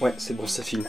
Ouais, c'est bon, ça filme.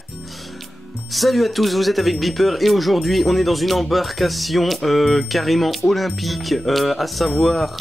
Salut à tous, vous êtes avec Beeper et aujourd'hui on est dans une embarcation euh, carrément olympique, euh, à savoir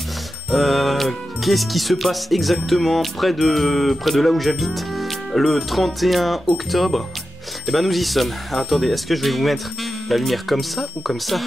euh, qu'est-ce qui se passe exactement près de, près de là où j'habite le 31 octobre. Et ben nous y sommes. Attendez, est-ce que je vais vous mettre la lumière comme ça ou comme ça?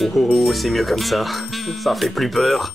Oh, oh, oh c'est mieux comme ça. Ça fait plus peur.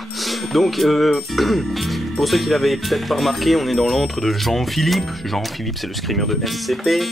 Donc, euh, pour ceux qui l'avaient peut-être pas remarqué, on est dans l'antre de Jean-Philippe. Jean-Philippe, c'est le screamer de SCP.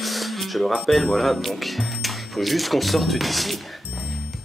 Je le rappelle, voilà. Donc, il faut juste qu'on sorte d'ici.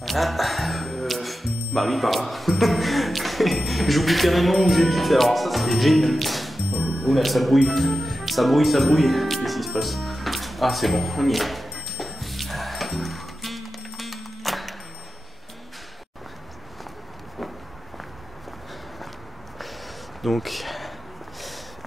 Voilà. Euh, bah oui, par là. J'oublie carrément où j'habite. Alors ça, c'est génial. Oh là, ça brouille. Ça brouille, ça brouille. Qu'est-ce qui se passe? Ah, c'est bon, on y est. Donc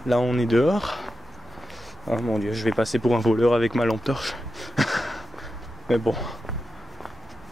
là on est dehors. Oh mon dieu, je vais passer pour un voleur avec ma lampe torche. Mais bon,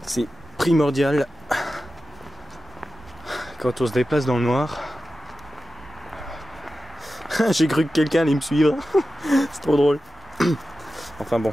c'est primordial quand on se déplace dans le noir. J'ai cru que quelqu'un allait me suivre. c'est trop drôle. enfin bon.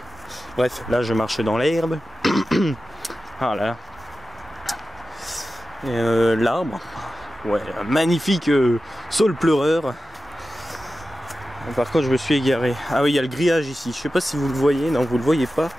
Bref, là je marche dans l'herbe. ah là. Euh, L'arbre. Ouais, un magnifique euh, saule pleureur. Par contre, je me suis égaré. Ah oui, il y a le grillage ici. Je sais pas si vous le voyez. Non, vous le voyez pas.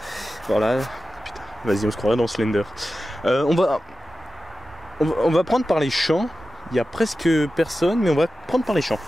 Voilà. Putain, vas-y, on se croirait dans Slender. Euh, on, va, on, va, on va prendre par les champs. Il y a presque personne, mais on va prendre par les champs.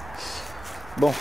Bon.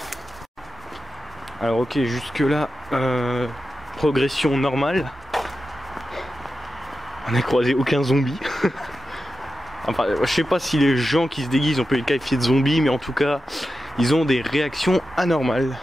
Alors, ok, jusque-là, euh, progression normale. On n'a croisé aucun zombie. Enfin, je sais pas si les gens qui se déguisent, on peut les qualifier de zombies, mais en tout cas, ils ont des réactions anormales.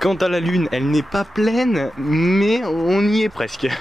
Quant à la lune, elle n'est pas pleine, mais on y est presque.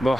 Bon.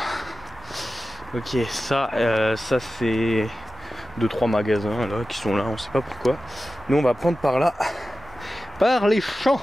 Ok, ça, euh, ça c'est deux trois magasins là qui sont là, on sait pas pourquoi. Nous on va prendre par là, par les champs.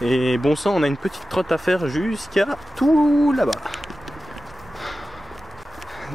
Et bon sang, on a une petite trotte à faire jusqu'à tout là-bas.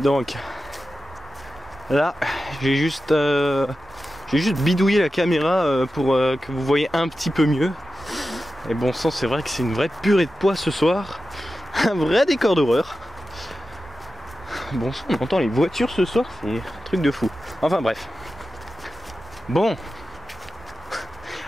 Donc, Là, j'ai juste, euh, j'ai juste bidouillé la caméra euh, pour euh, que vous voyez un petit peu mieux. Et bon sang, c'est vrai que c'est une vraie purée de poids ce soir. Un vrai décor d'horreur. Bon sang, on entend les voitures ce soir, c'est un truc de fou. Enfin bref. Bon.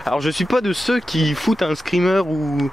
Alors je suis pas de ceux qui foutent un screamer ou,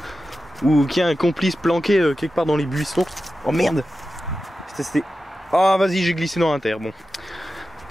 ou qui a un complice planqué quelque part dans les buissons. Oh merde C'était... Ah vas-y j'ai glissé dans un terre, bon.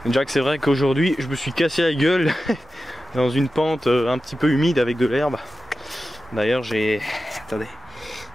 Jack, c'est vrai qu'aujourd'hui, je me suis cassé la gueule dans une pente euh, un petit peu humide avec de l'herbe. D'ailleurs, j'ai. Attendez.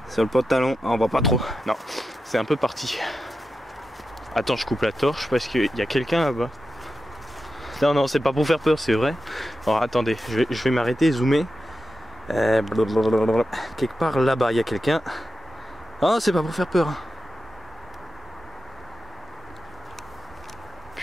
Sur le pantalon, ah, on voit pas trop. Non, c'est un peu parti. Attends, je coupe la torche parce qu'il y a quelqu'un là-bas. Non, non, c'est pas pour faire peur, c'est vrai. Alors attendez, je vais, m'arrêter, zoomer. Euh, quelque part là-bas, il y a quelqu'un. Ah, c'est pas pour faire peur.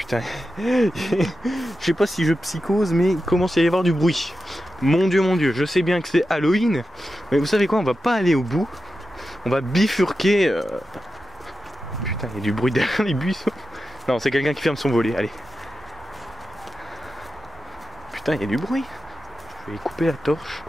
Putain. je sais pas si je psychose, mais il commence à y avoir du bruit? Mon dieu, mon dieu, je sais bien que c'est Halloween, mais vous savez quoi, on va pas aller au bout. On va bifurquer. Euh, putain, il y a du bruit derrière les buissons. Non, c'est quelqu'un qui ferme son volet, allez. Putain, il y a du bruit. Je vais couper la torche.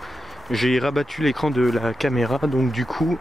J'ai rabattu l'écran de la caméra, donc du coup,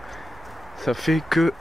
ça fait que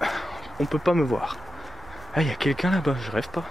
on peut pas me voir. Ah, il y a quelqu'un là-bas, je rêve pas.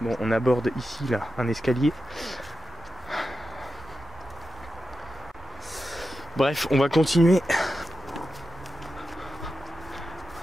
Bon, on aborde ici là un escalier. Bref, on va continuer.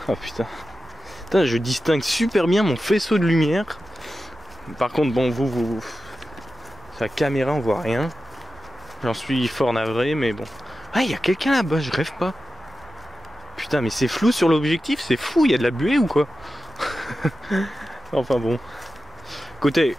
Oh putain. Putain, je distingue super bien mon faisceau de lumière. Par contre, bon, vous, vous, sa caméra, on voit rien. J'en suis fort navré, mais bon. Ah, il y a quelqu'un là-bas, je rêve pas. Putain, mais c'est flou sur l'objectif, c'est fou, il y a de la buée ou quoi? Enfin bon. Écoutez,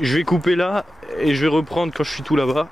je vais couper là et je vais reprendre quand je suis tout là-bas.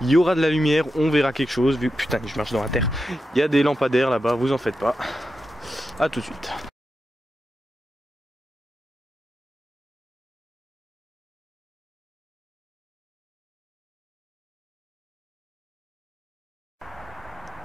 Il y aura de la lumière, on verra quelque chose. Vu putain, je marche dans la terre. Il y a des lampadaires là-bas, vous en faites pas. A tout de suite.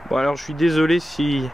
Bon alors je suis désolé si,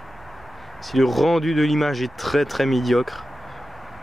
si le rendu de l'image est très très médiocre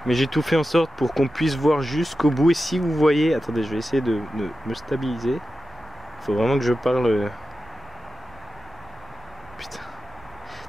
mais j'ai tout fait en sorte pour qu'on puisse voir jusqu'au bout. Et si vous voyez attendez je vais essayer de, me stabiliser. Faut vraiment que je parle euh. putain.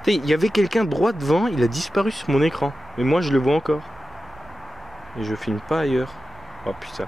Il y avait quelqu'un droit devant il a disparu sur mon écran. Mais moi je le vois encore. Et je filme pas ailleurs. Oh putain.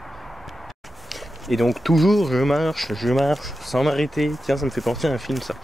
Et donc toujours je marche je marche sans m'arrêter. Tiens ça me fait penser à un film ça.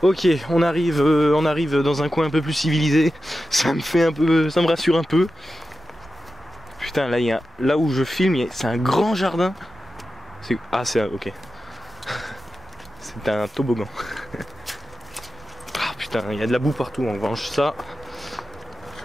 Ok, on arrive, euh, on arrive dans un coin un peu plus civilisé. Ça me fait un peu, ça me rassure un peu. Putain, là, y a, là où je filme, c'est un grand jardin. Ah, c'est ok. c'est un toboggan. ah putain, il y a de la boue partout. En revanche, ça,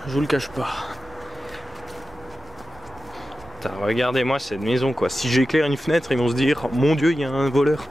je vous le cache pas. Regardez-moi cette maison quoi. Si j'éclaire une fenêtre, ils vont se dire Mon dieu, il y a un voleur.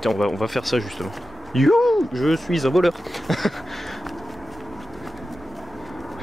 Tiens, on va, on va faire ça justement. You Je suis un voleur.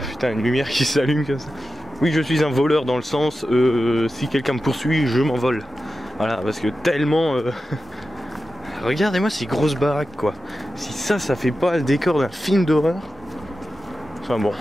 Putain, une lumière qui s'allume comme ça. Oui, je suis un voleur dans le sens euh, si quelqu'un me poursuit, je m'envole. Voilà, parce que tellement. Euh, regardez-moi ces grosses baraques quoi. Si ça, ça fait pas le décor d'un film d'horreur. Enfin bon.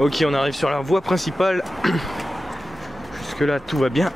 Ok, on arrive sur la voie principale. Jusque là, tout va bien.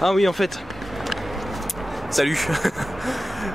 Ah oui, en fait. Salut.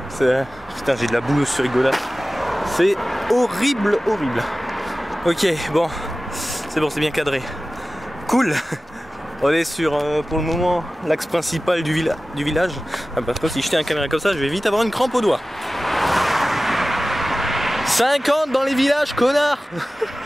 Putain, j'ai de la boue sur rigolade. C'est horrible, horrible. Ok, bon. C'est bon, c'est bien cadré. Cool. On est sur, euh, pour le moment, l'axe principal du, village. Ah, parce que si je un caméra comme ça, je vais vite avoir une crampe au doigt. 50 dans les villages, connard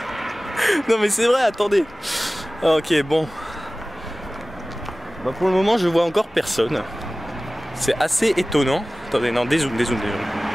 Non mais c'est vrai, attendez. Ok, bon. Bah, pour le moment, je vois encore personne. C'est assez étonnant. Attendez, non, dézoom, dézoom, dézoom.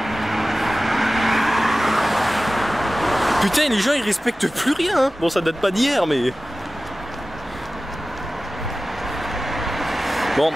Putain, les gens ils respectent plus rien. Hein. Bon, ça date pas d'hier, mais. Bon.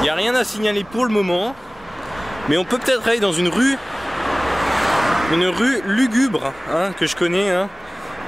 Il n'y a rien à signaler pour le moment. Mais on peut peut-être aller dans une rue. Une rue lugubre, hein, que je connais. Hein.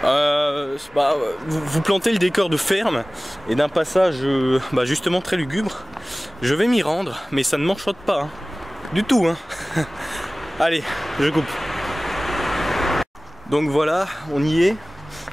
Euh, bah, vous, plantez le décor de ferme et d'un passage euh, bah, justement très lugubre. Je vais m'y rendre, mais ça ne m'enchante pas. Du tout. Hein. Allez, je coupe. Donc voilà, on y est.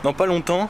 Dans pas longtemps.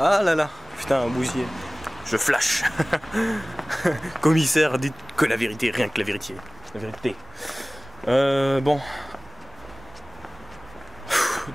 Ah là là, putain, un bousier. Je flash. Commissaire, dites que la vérité, rien que la vérité. La vérité. Euh, bon,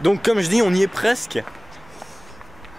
donc comme je dis, on y est presque.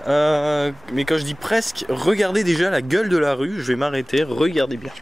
Euh, mais quand je dis presque, regardez déjà la gueule de la rue. Je vais m'arrêter, regardez bien.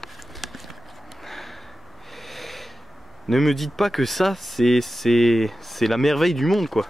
Ne me dites pas que ça, c'est c'est la merveille du monde, quoi.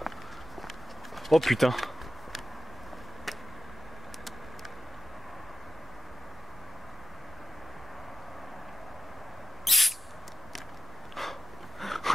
Oh putain.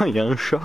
Il y a un chat.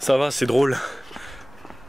Ça va, c'est drôle.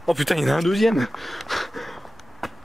Oh putain, il y en a un deuxième.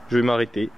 Je vais m'arrêter.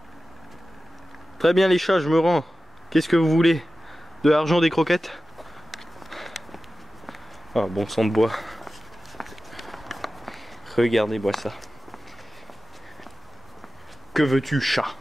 Très bien les chats, je me rends. Qu'est-ce que vous voulez? De l'argent, des croquettes Ah, bon sang de bois. Regardez-moi ça. Que veux-tu, chat?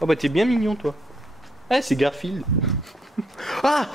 Oh bah t'es bien mignon toi. Eh, c'est Garfield. ah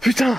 Putain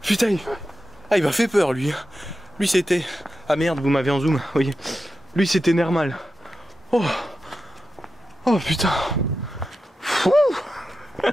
Putain, il... Ah, il m'a fait peur, lui. Lui, c'était... Ah merde, vous m'avez en zoom, oui. Lui, c'était normal. Oh Oh, putain Fou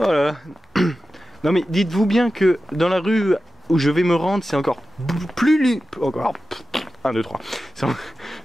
Oh. Non mais dites-vous bien que dans la rue où je vais me rendre, c'est encore plus... Encore... 1, 2, 3.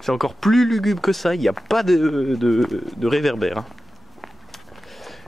C'est encore plus lugubre que ça, il n'y a pas de, de, réverbère. Hein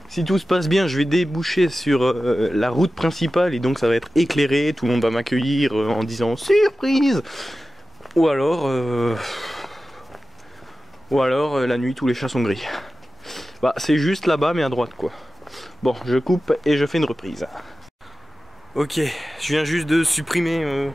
si tout se passe bien, je vais déboucher sur euh, la route principale et donc ça va être éclairé, tout le monde va m'accueillir euh, en disant surprise Ou alors, euh, ou alors la nuit tous les chats sont gris. Bah c'est juste là-bas mais à droite quoi. Bon, je coupe et je fais une reprise. Ok, je viens juste de supprimer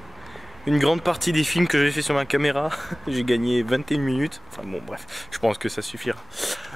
une grande partie des films que j'ai fait sur ma caméra. j'ai gagné 21 minutes. Enfin bon, bref, je pense que ça suffira.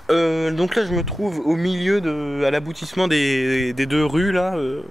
Euh, donc là, je me trouve au milieu, de, à l'aboutissement des, deux rues là. Euh,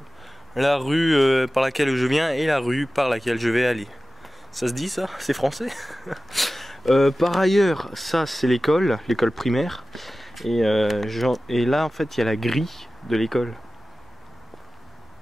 la rue euh, par laquelle je viens et la rue par laquelle je vais aller. Ça se dit ça? C'est français? Par ailleurs, ça c'est l'école, l'école primaire. Et, et là, en fait, il y a la grille de l'école.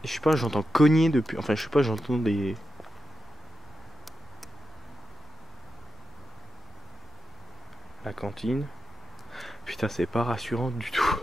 Je sais pas, j'entends cogner depuis. Enfin, je sais pas, j'entends des. La cantine. Putain, c'est pas rassurant du tout.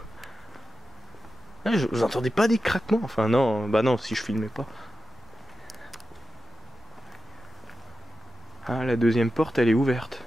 Ah, je, vous entendez pas des craquements Enfin non, bah non, si je filmais pas. Ah, la deuxième porte, elle est ouverte.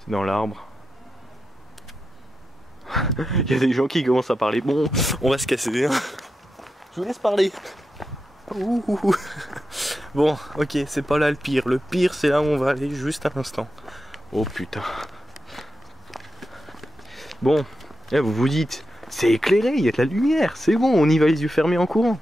C'est dans l'arbre. Il y a des gens qui commencent à parler. Bon, on va se casser. Hein. Je vous laisse parler. Bon, ok, c'est pas là le pire. Le pire, c'est là où on va aller juste à l'instant. Oh putain. Bon, eh, vous vous dites, c'est éclairé, il y a de la lumière, c'est bon, on y va les yeux fermés en courant.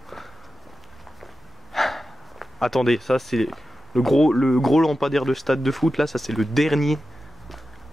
Attendez, ça c'est le gros, lampadaire de stade de foot là, ça c'est le dernier,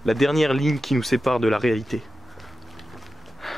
la dernière ligne qui nous sépare de la réalité.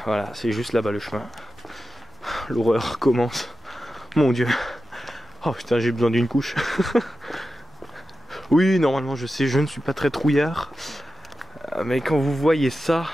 Voilà, c'est juste là-bas le chemin. L'horreur commence. Mon dieu. Oh putain, j'ai besoin d'une couche. oui, normalement, je sais, je ne suis pas très trouillard. Mais quand vous voyez ça,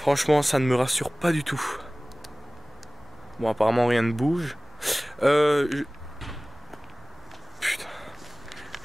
franchement, ça ne me rassure pas du tout. Bon, apparemment, rien ne bouge. Euh.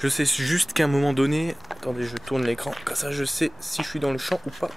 Je sais juste qu'à un moment donné... Attendez, je tourne l'écran. Comme ça, je sais si je suis dans le champ ou pas.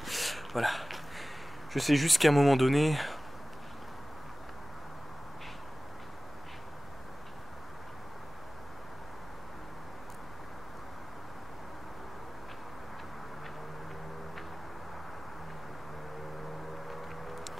Voilà. Je sais juste qu'à un moment donné,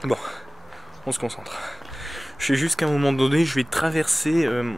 Bon, on se concentre. Je sais juste qu'à un moment donné, je vais traverser euh,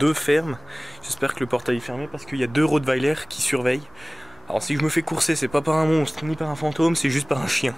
deux fermes. J'espère que le portail est fermé parce qu'il y a deux Rottweiler qui surveillent. Alors si je me fais courser, c'est pas par un monstre ni par un fantôme, c'est juste par un chien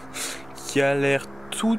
qui a l'air tout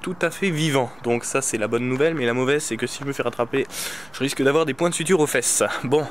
tout à fait vivant. Donc ça c'est la bonne nouvelle, mais la mauvaise c'est que si je me fais rattraper, je risque d'avoir des points de suture aux fesses. Bon,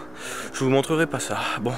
je vous montrerai pas ça. Bon.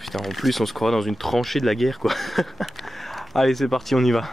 Putain, en plus on se croit dans une tranchée de la guerre quoi. Allez c'est parti, on y va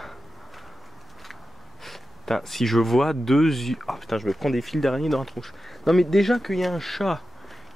si je vois deux yeux... Ah putain, je me prends des fils d'araignée dans la tronche. Non mais déjà qu'il y a un chat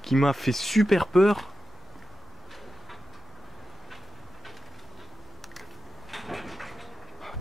qui m'a fait super peur. Oh,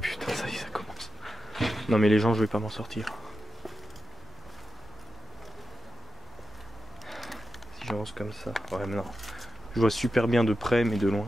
putain, ça y est, ça commence. Non mais les gens, je vais pas m'en sortir. Si j'avance comme ça... Ouais mais non. Je vois super bien de près mais de loin.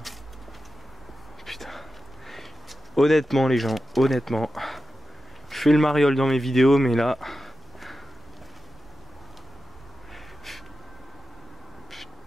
Putain. Honnêtement les gens, honnêtement fais le mariole dans mes vidéos, mais là...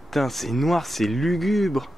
Putain, c'est noir, c'est lugubre.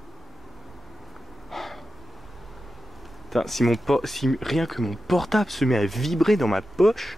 Putain, si, mon si rien que mon portable se met à vibrer dans ma poche,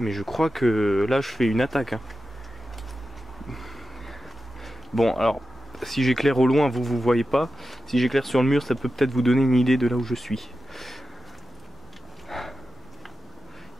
mais je crois que là, je fais une attaque. Hein. Bon, alors, si j'éclaire au loin, vous vous voyez pas. Si j'éclaire sur le mur, ça peut peut-être vous donner une idée de là où je suis.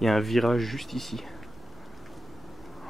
Y a un virage juste ici.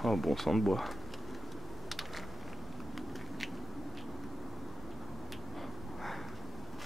Oh bon sang de bois.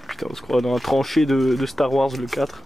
Putain, on se croit dans la tranchée de, Star Wars le 4.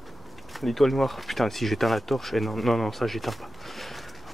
L'étoile noire. Putain, si j'éteins la torche. Eh non, non, non, ça j'éteins pas.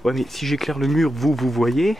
Ouais, mais si j'éclaire le mur, vous, vous voyez?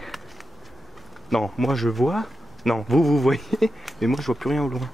Non, moi je vois. Non, vous, vous voyez. Mais moi je vois plus rien au loin.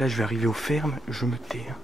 là, je vais arriver aux fermes. Je me tais. Hein.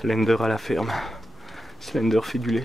Slender à la ferme. Slender fait du lait.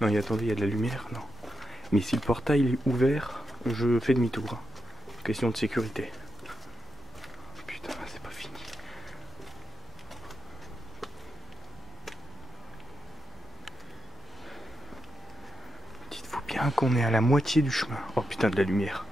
Non, y attendez, il y a de la lumière Non. Mais si le portail est ouvert, je fais demi-tour. Question de sécurité. Putain, c'est pas fini. Dites-vous bien qu'on est à la moitié du chemin. Oh putain, de la lumière.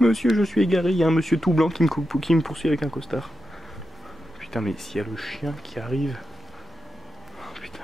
Monsieur, je suis égaré, il y a un monsieur tout blanc qui me, qui me poursuit avec un costard. Putain, mais s'il y a le chien qui arrive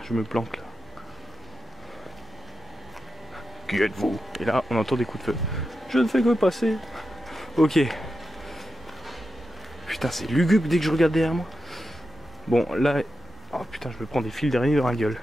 je me planque là. Qui êtes-vous? Et là, on entend des coups de feu. Je ne fais que passer. Ok. Putain, c'est lugubre dès que je regarde derrière moi. Bon, là... Oh putain, je me prends des fils d'araignée dans la gueule.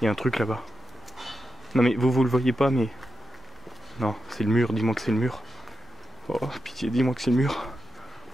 Il y a un truc là-bas. Non mais vous, vous le voyez pas, mais... Non, c'est le mur, dis-moi que c'est le mur. Oh, pitié, dis-moi que c'est le mur.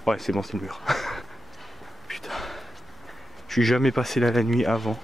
Ouais, c'est bon, c'est le mur. Je suis jamais passé là la nuit avant.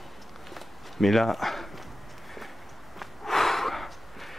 Mais là,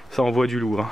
ça envoie du lourd. Hein.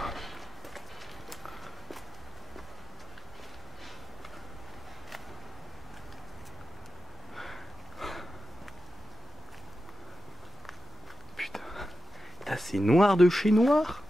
c'est noir de chez noir.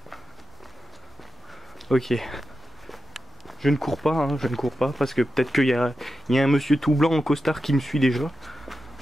Ok. Je ne cours pas, hein, je ne cours pas, parce que peut-être qu'il y a, y a un monsieur tout blanc en costard qui me suit déjà.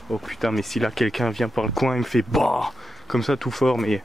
Oh putain, mais si là quelqu'un vient par le coin et me fait bah comme ça tout fort, mais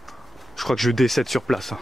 je crois que je décède sur place. hein.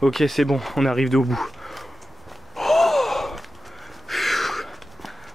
Ok, c'est bon, on arrive au bout. Oh.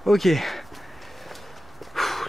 Ok.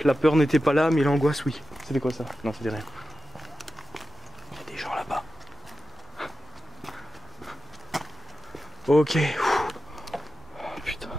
La peur n'était pas là, mais l'angoisse, oui. C'était quoi ça? Non, c'était rien. Il y a des gens là-bas. Ok. Putain.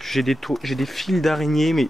J'ai des, tours- j'ai des fils d'araignée, mais.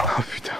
Oh putain.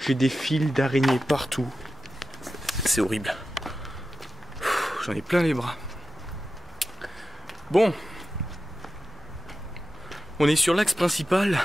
J'ai des fils d'araignée partout. C'est horrible. J'en ai plein les bras. Bon. On est sur l'axe principal.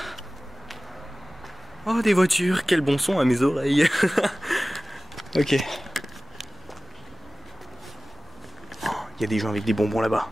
Oh, des voitures, quel bon son à mes oreilles. ok. Il y a des gens avec des bonbons là-bas.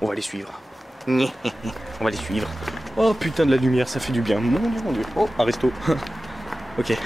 On va les suivre. On va les suivre. Oh putain de la lumière, ça fait du bien. Mon dieu, mon dieu. Oh, un resto. ok.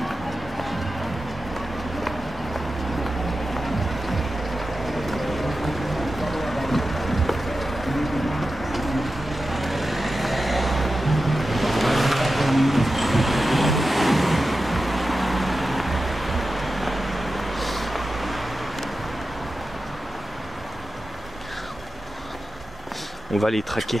On va les traquer.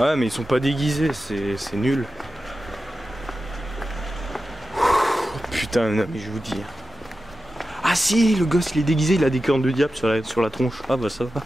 Ouais, mais ils sont pas déguisés, c'est nul. Putain, mais je vous dis. Ah si, le gosse il est déguisé, il a des cornes de diable sur la, sur la tronche. Ah bah ça va.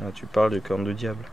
Ah, tu parles de cornes de diable.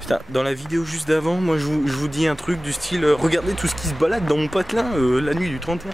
Putain, dans la vidéo juste d'avant, moi je vous, dis un truc du style euh, regardez tout ce qui se balade dans mon patelin euh, la nuit du 31.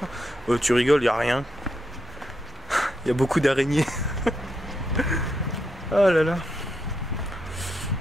Euh, tu rigoles, y a rien. Il y a beaucoup d'araignées. oh là là.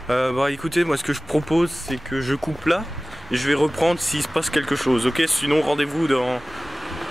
Bah écoutez, moi ce que je propose c'est que je coupe là et je vais reprendre s'il se passe quelque chose, ok? Sinon rendez-vous dans.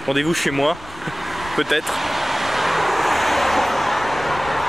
Rendez-vous chez moi. peut-être.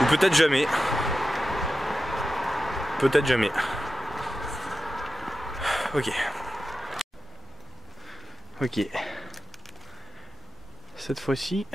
Ou peut-être jamais. Peut-être jamais. Ok. Ok. Cette fois-ci,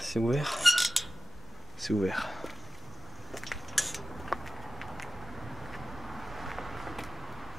c'est ouvert. C'est ouvert.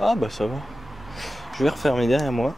Ah bah ça va. Je vais refermer derrière moi.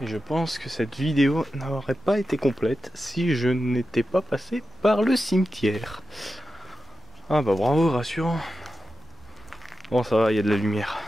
Et je pense que cette vidéo n'aurait pas été complète si je n'étais pas passé par le cimetière. Ah bah bravo, rassurant. Bon ça va, il y a de la lumière.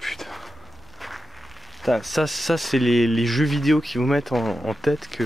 Putain. Ça, ça c'est les, jeux vidéo qui vous mettent en, tête que...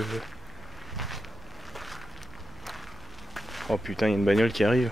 Oh putain, il y a une bagnole qui arrive.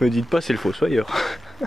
Me dites pas c'est le fossoyeur.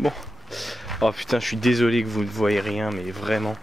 bon. Oh putain, je suis désolé que vous ne voyez rien, mais vraiment.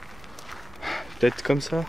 Peut-être comme ça.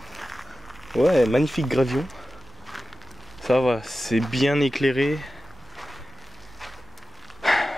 Ouais, magnifique gravillon. Ça va, c'est bien éclairé.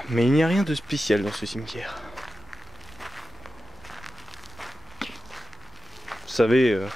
Mais il n'y a rien de spécial dans ce cimetière. Vous savez, euh,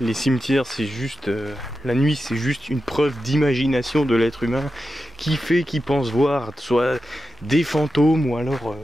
les cimetières, c'est juste. euh, la nuit, c'est juste une preuve d'imagination de l'être humain qui fait qu'il pense voir soit des fantômes ou alors. euh,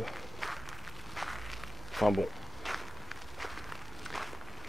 Enfin bon.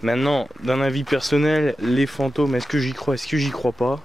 Maintenant, d'un avis personnel, les fantômes, est-ce que j'y crois, est-ce que j'y crois pas?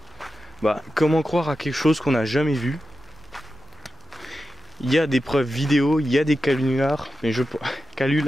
Bah, comment croire à quelque chose qu'on n'a jamais vu? Il y a des preuves vidéo, il y a des canulars, mais je il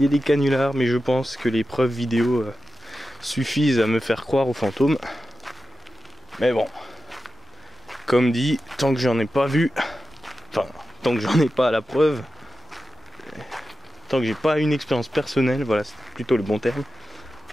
y a des canulars, mais je pense que les preuves vidéo euh, suffisent à me faire croire aux fantômes. Mais bon, comme dit, tant que j'en ai pas vu, enfin, tant que j'en ai pas la preuve, tant que j'ai pas une expérience personnelle, voilà, c'est plutôt le bon terme,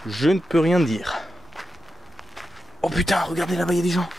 je ne peux rien dire. Oh putain, regardez là-bas, il y a des gens.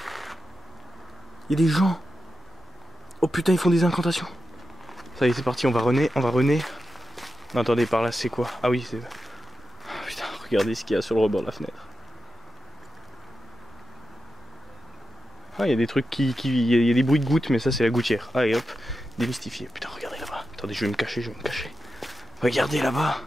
Il y a des gens. Oh putain, ils font des incantations. Ça y est, c'est parti, on va renaître, on va renaître. Non, attendez, par là, c'est quoi? Ah oui, c'est. Ah, putain, regardez ce qu'il y a sur le rebord de la fenêtre. Ah, il y a des trucs qui. Il y, a des bruits de gouttes, mais ça, c'est la gouttière. Allez hop, démystifié. Putain, regardez là-bas. Attendez, je vais me cacher, je vais me cacher. Regardez là-bas.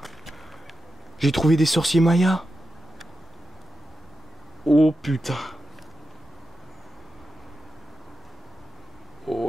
J'ai trouvé des sorciers mayas. Oh putain.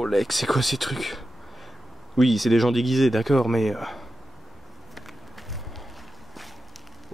Oh Lex, c'est quoi ces trucs? Oui, c'est des gens déguisés, d'accord, mais... Euh,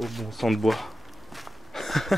oh bon sang de bois.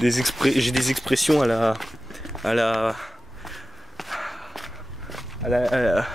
des J'ai des expressions à la... À la... À la...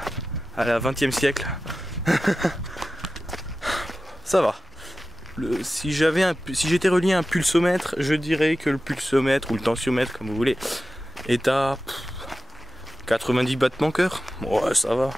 À la, 20 e siècle. Ça va. Le, si j'avais un, si j'étais relié à un pulsomètre, je dirais que le pulsomètre ou le tensiomètre, comme vous voulez, est à 90 battements cœur? Ouais, ça va.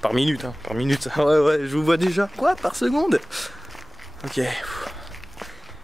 Par minute, hein, par minute. Ouais, ouais, je vous vois déjà. Quoi, par seconde? Ok.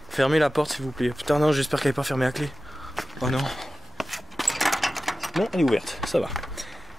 Fermez la porte, s'il vous plaît. Putain, non, j'espère qu'elle n'est pas fermée à clé. Oh non. Non, elle est ouverte, ça va.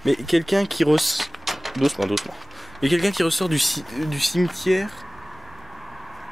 Mais quelqu'un qui ressort. Doucement, doucement. Mais quelqu'un qui ressort du, du cimetière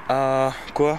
à. Quoi?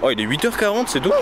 Oh, il est 8h40, c'est tout?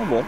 Oh bon.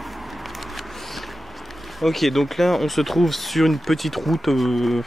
Ok, donc là, on se trouve sur une petite route. Euh,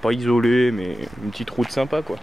pas isolée, mais une petite route sympa, quoi.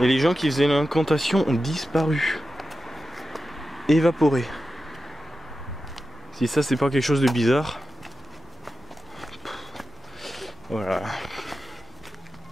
Et les gens qui faisaient l'incantation ont disparu. Évaporés. Si ça c'est pas quelque chose de bizarre. Voilà.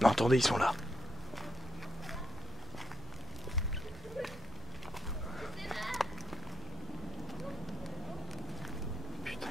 Non, attendez, ils sont là. Putain.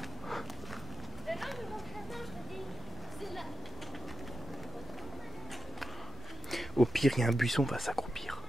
Au pire, il y a un buisson, va s'accroupir.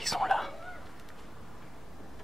Ils sont là.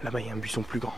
Là-bas, il y a un buisson plus grand.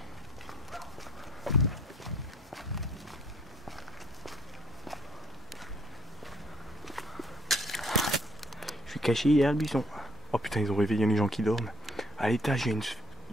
caché derrière le buisson. Oh putain, ils ont réveillé les gens qui dorment. À l'étage, il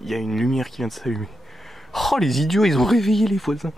y, a une lumière qui vient de s'allumer. Oh les idiots, ils ont réveillé les voisins.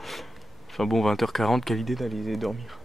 Enfin bon, 20h40, quelle idée d'aller dormir.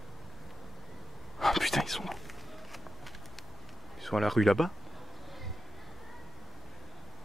Ils sont là. Ils sont à la rue là-bas.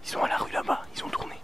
Ils sont à la rue là-bas, ils ont tourné.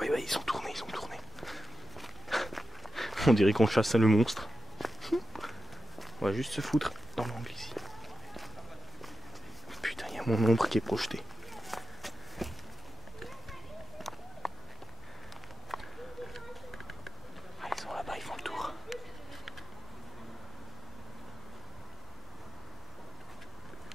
Oui, oui, ils ont tourné, ils ont tourné. On dirait qu'on chasse le monstre. On va juste se foutre dans l'angle ici. Putain, il y a mon ombre qui est projeté.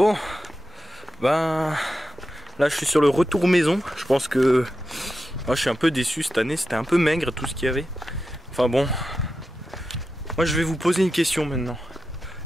Bon, ben là je suis sur le retour maison. Je pense que moi je suis un peu déçu cette année, c'était un peu maigre tout ce qu'il y avait. Enfin bon, moi je vais vous poser une question maintenant.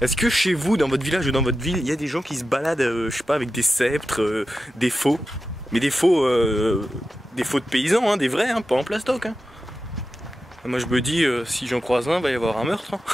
Est-ce que chez vous, dans votre village ou dans votre ville, il y a des gens qui se baladent, euh, je sais pas, avec des sceptres, euh, des faux, mais des faux, euh, des faux de paysans, hein, des vrais, hein, pas en plastoc. Hein. Moi je me dis, si j'en croise un, va y avoir un meurtre.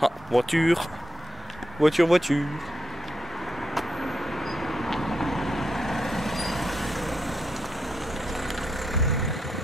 Hein. Ah, voiture. Voiture, voiture.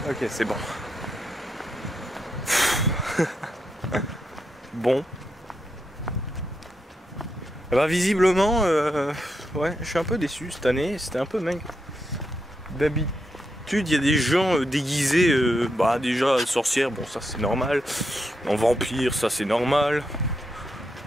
Ok, c'est bon. bon. Bah visiblement, euh, ouais, je suis un peu déçu cette année, c'était un peu maigre. D'habitude, il y a des gens euh, déguisés, euh, bah déjà sorcières, bon ça c'est normal. En vampire, ça c'est normal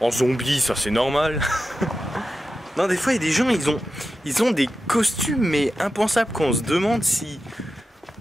en zombie, ça c'est normal. non, des fois, il y a des gens, ils ont, ils ont des costumes, mais impensables, qu'on se demande si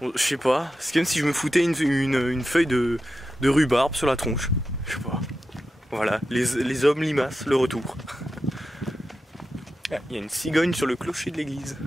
Je sais pas, c'est comme si je me foutais une, feuille de, rhubarbe sur la tronche. Je sais pas. Voilà, les, les hommes limaces, le retour. Ah, il y a une cigogne sur le clocher de l'église.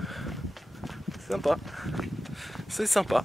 Sympa. C'est sympa.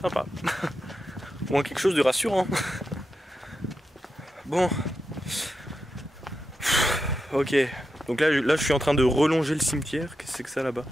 Sympa. Au moins quelque chose de rassurant. Bon. Ok. Donc là, je suis en train de relonger le cimetière. Qu'est-ce que c'est que ça là-bas?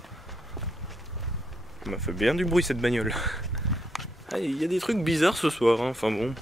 Il m'a fait bien du bruit cette bagnole. Il y a des trucs bizarres ce soir. Hein. Enfin bon.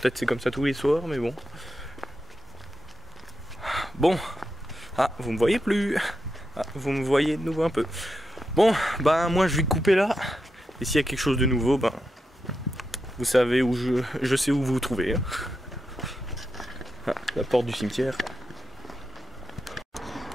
Peut-être c'est comme ça tous les soirs, mais bon. Bon. Ah, vous me voyez plus. Ah, vous me voyez de nouveau un peu. Bon, bah moi je vais couper là. Et s'il y a quelque chose de nouveau, ben vous savez où je, je sais où vous, vous trouvez. Hein. Ah, la porte du cimetière.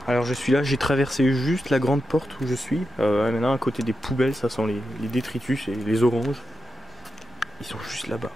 Alors je suis là, j'ai traversé juste la grande porte où je suis. Euh, maintenant à côté des poubelles, ça sent les, les détritus et les oranges. Ils sont juste là-bas.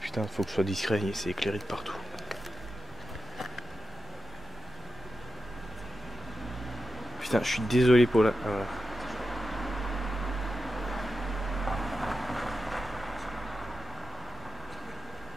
Putain, faut que je sois discret, c'est éclairé de partout. Putain, je suis désolé pour la... Ah,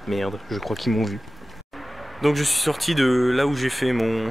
Merde, je crois qu'ils m'ont vu. Donc je suis sorti de là où j'ai fait mon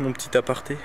mon petit aparté.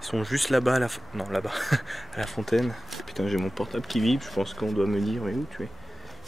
Ils sont juste là-bas à la non là-bas à la fontaine. Putain, j'ai mon portable qui vibre, je pense qu'on doit me dire mais où tu es?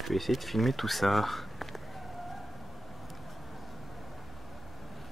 Je vais essayer de filmer tout ça.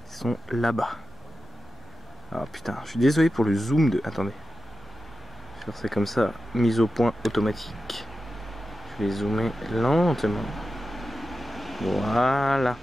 Ils sont là-bas. Ah putain, je suis désolé pour le zoom de. Attendez. Faire ça comme ça, mise au point automatique. Je vais zoomer lentement. Voilà.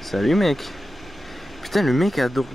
Salut mec. Putain le mec à droite.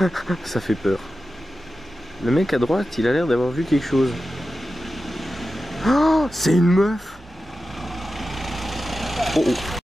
ça fait peur. Le mec à droite, il a l'air d'avoir vu quelque chose. Oh, c'est une meuf Oh, oh.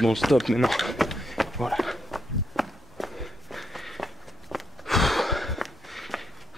Bon, stop maintenant. Voilà.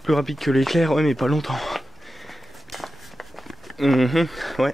Plus rapide que l'éclair, ouais, mais pas longtemps. Mhm, ouais.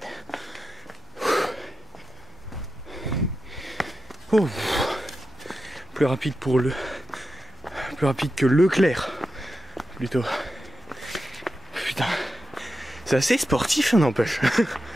Oh. Plus rapide pour le. Plus rapide que l'éclair plutôt. Putain. C'est assez sportif, n'empêche.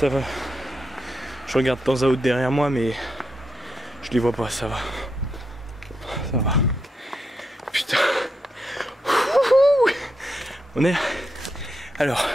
ça va. Je regarde de temps à autre derrière moi, mais je les vois pas, ça va. Ça va. Putain. On est. Alors.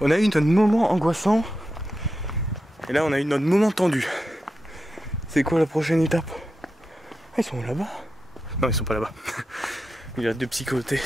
On a eu notre moment angoissant et là, on a eu notre moment tendu. C'est quoi la prochaine étape? Ah, Ils sont là-bas Non, ils sont pas là-bas. Il y a deux petits côtés.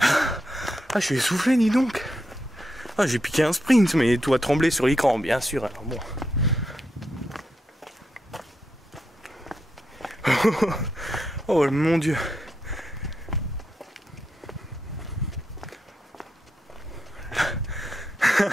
Ah, je suis essoufflé, dis donc. Ah, j'ai piqué un sprint, mais tout a tremblé sur l'écran, bien sûr. Alors bon. oh mon dieu.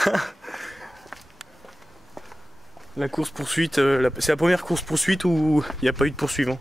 la course poursuite, euh, c'est la première course poursuite où il n'y a pas eu de poursuivant.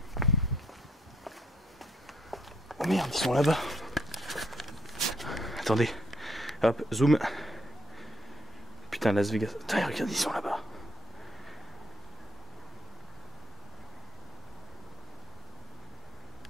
Oh merde, ils sont là-bas. Attendez. Hop, zoom. Putain, Las Vegas. Regarde, ils sont là-bas.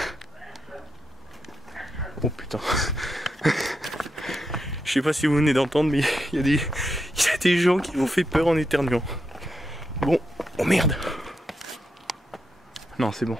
Oh putain. Je sais pas si vous venez d'entendre, mais il y, a des, y a des gens qui m'ont fait peur en éternuant. Bon. Oh merde Non, c'est bon.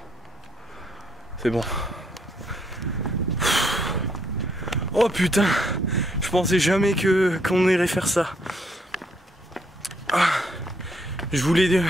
C'est bon. Oh putain Je pensais jamais que qu'on irait faire ça. Je voulais...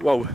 Waouh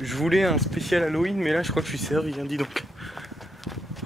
Je voulais un spécial Halloween, mais là je crois que je suis servi, hein, dis donc.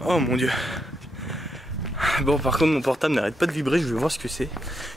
Oh mon dieu. Bon, par contre, mon portable n'arrête pas de vibrer, je vais voir ce que c'est.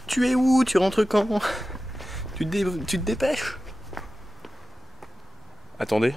Tu es où? Tu rentres quand? Tu te, dépêches? Attendez.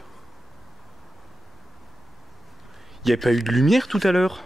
Il n'y a pas eu de lumière tout à l'heure?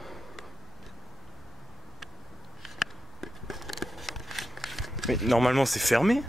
Mais normalement c'est fermé.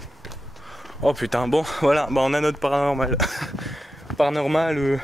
Oh putain, bon, voilà, bah on a notre paranormal. paranormal. Euh,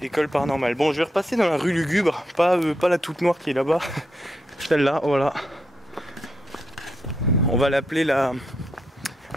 école paranormale. Bon, je vais repasser dans la rue Lugubre, pas, euh, la toute noire qui est là-bas. Celle-là, voilà. On va l'appeler la,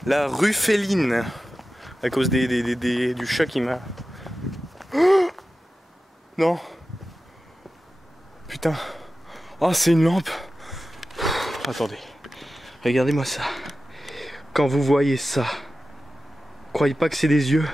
la rue Féline. À cause des, du chat qui m'a. non. Putain. Oh, c'est une lampe. attendez. Regardez-moi ça. Quand vous voyez ça, croyez pas que c'est des yeux.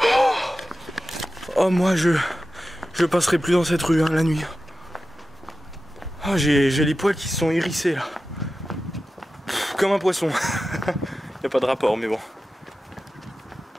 Oh, oh, moi je je passerai plus dans cette rue hein, la nuit. Oh, j'ai les poils qui se sont hérissés là. comme un poisson. y a pas de rapport mais bon.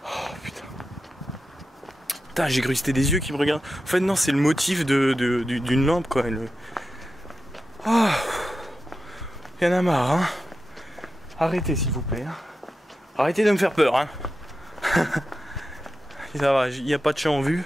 Oh putain. Putain, j'ai cru c'était des yeux qui me regardent. En fait non, c'est le motif d'une de, lampe quoi. Le... Oh. Y en a marre hein. Arrêtez s'il vous plaît. Hein. Arrêtez de me faire peur. Hein. Ça va, il n'y a pas de chat en vue.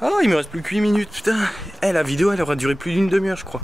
Oh, il me reste plus que 8 minutes, putain. Eh, la vidéo, elle aura duré plus d'une demi-heure, je crois.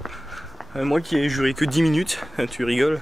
Euh, moi qui ai juré que 10 minutes, tu rigoles.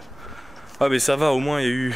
Ah, mais ça va, au moins, il y a eu.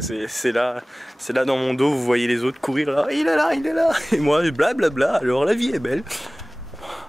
c'est là, c'est là dans mon dos, vous voyez les autres courir là. Il est là, il est là. Et moi, blablabla. Bla, bla, alors la vie est belle.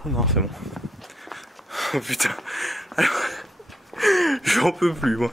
Non, c'est bon. Oh putain. J'en peux plus, moi.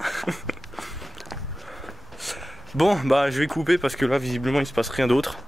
Bon, bah je vais couper parce que là, visiblement, il se passe rien d'autre.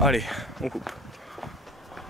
Allez, on coupe.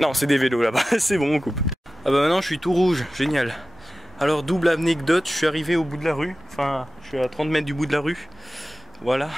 Non, c'est des vélos là-bas, c'est bon, on coupe. Ah bah maintenant, je suis tout rouge, génial. Alors, double anecdote, je suis arrivé au bout de la rue. Enfin, je suis à 30 mètres du bout de la rue. Voilà.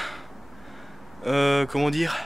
Euh, comment dire?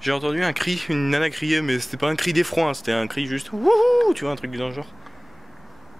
J'ai entendu un cri, une nana crier, mais c'était pas un cri d'effroi, hein, c'était un cri juste wouhou, tu vois, un truc du genre.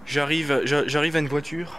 J'arrive, j'arrive à une voiture.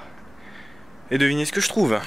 Et devinez ce que je trouve.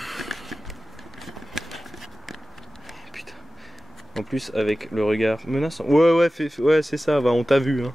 En plus, avec le regard menaçant. Ouais, ouais, ouais, c'est ça, on t'a vu. Hein.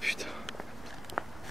Putain.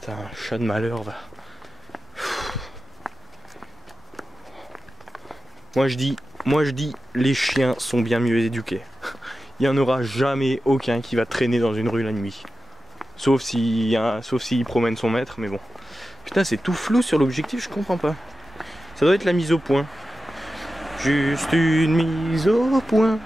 T'as un chat de malheur, va. Moi je dis, moi je dis, les chiens sont bien mieux éduqués. Il n'y en aura jamais aucun qui va traîner dans une rue la nuit. Sauf sauf s'il promène son maître, mais bon. Putain, c'est tout flou sur l'objectif, je comprends pas. Ça doit être la mise au point. Juste une mise au point.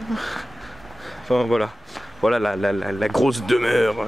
Enfin voilà. Voilà la, la, la, grosse demeure.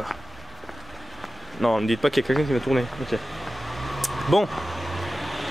Non, ne dites pas qu'il y a quelqu'un qui va tourner. Ok. Bon.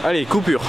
Allez, coupure.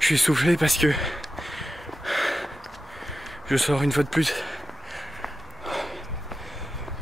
Je suis soufflé parce que je sors une fois de plus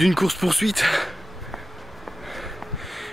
d'une course poursuite.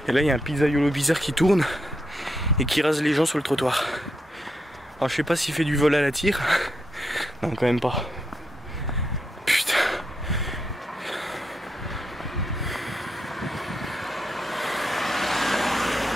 Et là il y a un pizzaiolo bizarre qui tourne et qui rase les gens sur le trottoir. Alors je sais pas s'il fait du vol à la tire. Non quand même pas. Putain.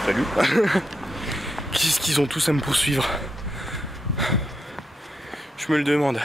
Salut. Qu'est-ce qu'ils ont tous à me poursuivre? Je me le demande.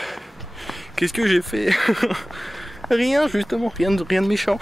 Qu'est-ce que j'ai fait? Rien, justement, rien de, méchant.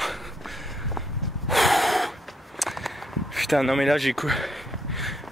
Putain, non mais là j'ai couru.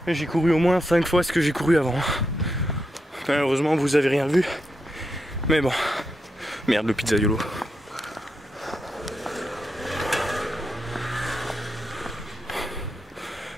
J'ai couru au moins 5 fois ce que j'ai couru avant. Malheureusement, vous avez rien vu. Mais bon. Merde, le pizzaiolo.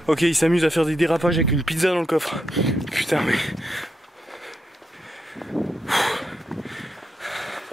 Ok, il s'amuse à faire des dérapages avec une pizza dans le coffre. Putain, mais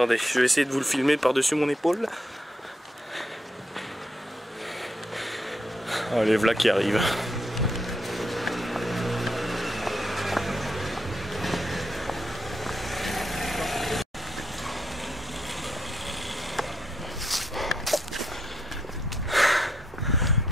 Attendez, je vais essayer de vous le filmer par-dessus mon épaule. Oh, les v'là qui arrivent.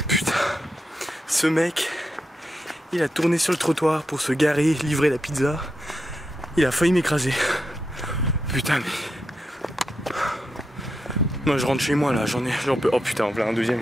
Putain, ce mec, il a tourné sur le trottoir pour se garer, livrer la pizza. Il a failli m'écraser. Putain, mais moi je rentre chez moi là, j'en ai. J'en peux. Oh putain, en plein un deuxième.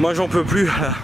Moi j'en peux plus là.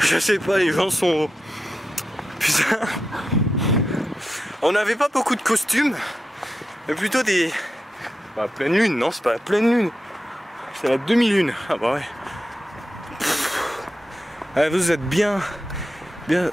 Je sais pas, les gens sont. Putain. On n'avait pas beaucoup de costumes, mais plutôt des. Bah, pleine lune, non, c'est pas la pleine lune. C'est la demi-lune. Ah bah ouais. vous êtes bien. Bien.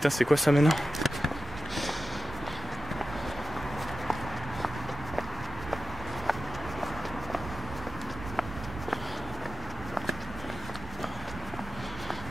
Putain, c'est quoi ça maintenant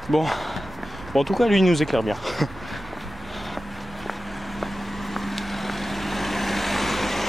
Bon. en tout cas, lui, il nous éclaire bien.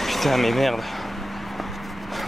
Putain, mais merde.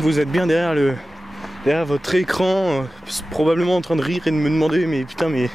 Vous êtes bien derrière le derrière votre écran, euh, probablement en train de rire et de me demander, mais putain, mais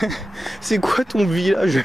C'est quoi ton village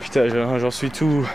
Putain j'en suis tout.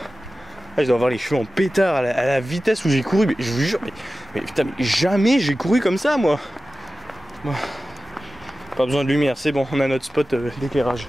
Ah, je dois avoir les cheveux en pétard à la, vitesse où j'ai couru. Mais je vous jure, mais, putain, mais jamais j'ai couru comme ça, moi. Pas besoin de lumière, c'est bon, on a notre spot euh, d'éclairage.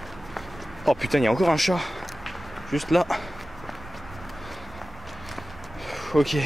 Oh putain, il y a encore un chat. Juste là. Ok.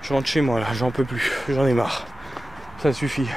Je rentre chez moi là, j'en peux plus. J'en ai marre. Ça suffit.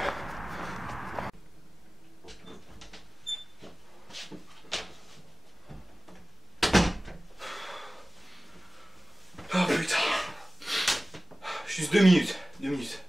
Juste deux minutes. Deux minutes.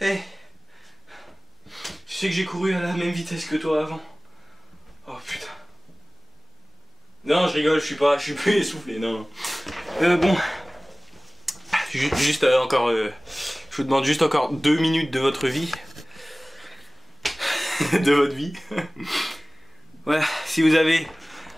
Hé hey. Tu sais que j'ai couru à que toi avant. Oh putain. Non, je rigole, je suis pas. Je suis plus essoufflé, non. Euh, bon. Juste euh, encore. Euh, je vous demande juste encore deux minutes de votre vie. de votre vie. voilà, si vous avez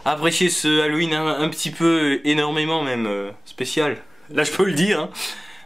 apprécié ce Halloween un petit peu énormément même spécial là je peux le dire. Hein.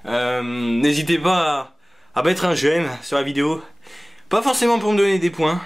Euh, n'hésitez pas à, mettre un j'aime sur la vidéo. Pas forcément pour me donner des points.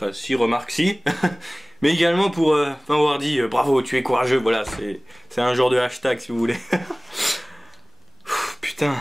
Enfin, si, remarque, si. Mais également pour euh, dit euh, bravo, tu es courageux. Voilà, c'est un genre de hashtag si vous voulez. putain.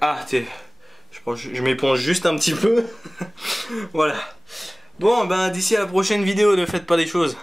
ah, tu je, je m'éponge juste un petit peu. voilà. Bon, ben d'ici à la prochaine vidéo, ne faites pas des choses.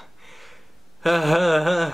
Ah, ah, ah.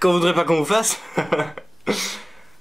Qu'on voudrait pas qu'on vous fasse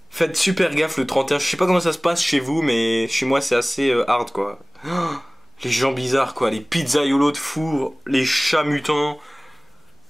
Faites super gaffe le 31. Je sais pas comment ça se passe chez vous, mais chez moi c'est assez euh, hard quoi. les gens bizarres quoi, les pizzaiolos de four, les chats mutants,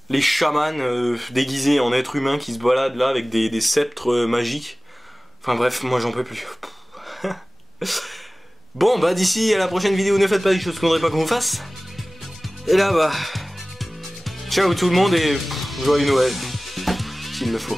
les chamans euh, déguisés en êtres humains qui se baladent là avec des, sceptres euh, magiques. Enfin bref, moi j'en peux plus. bon bah d'ici à la prochaine vidéo, ne faites pas des choses qu'on voudrait pas qu'on fasse. Et là bah... Ciao tout le monde et joyeux Noël s'il me faut.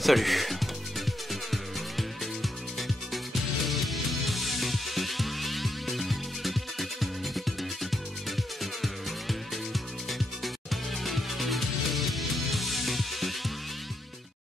Salut